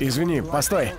Извини, постой.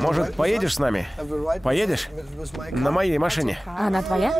Может, поедешь с нами? Поедешь? На моей машине. Она твоя?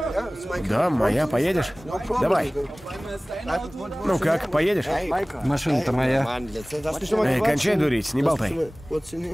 Да, моя, поедешь? Давай. Ну как, поедешь? Машина-то моя. Эй, кончай дурить, не болтай.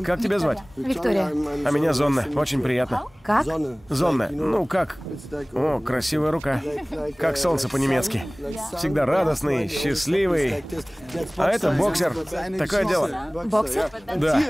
Как тебя звать? Виктория. А меня Зонна. Очень приятно. Как? Зонна. Ну как? О, красивая рука. Как солнце по-немецки. Всегда радостный, счастливый. А это боксер. Такое дело. Боксер? Да.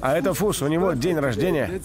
А это Фус, у него день рождения.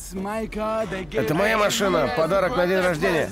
Это моя машина, подарок на день рождения.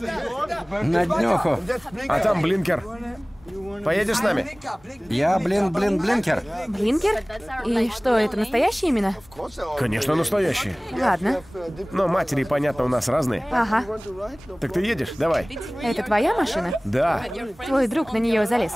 На днюху. А там блинкер. Поедешь с нами? Я, блин, блин, блинкер. Блинкер? И что, это настоящие имена? Конечно, настоящий. Ладно. Но матери, понятно, у нас разные. Ага. Так ты едешь? Давай. Это твоя машина? Да. Твой друг на нее залез.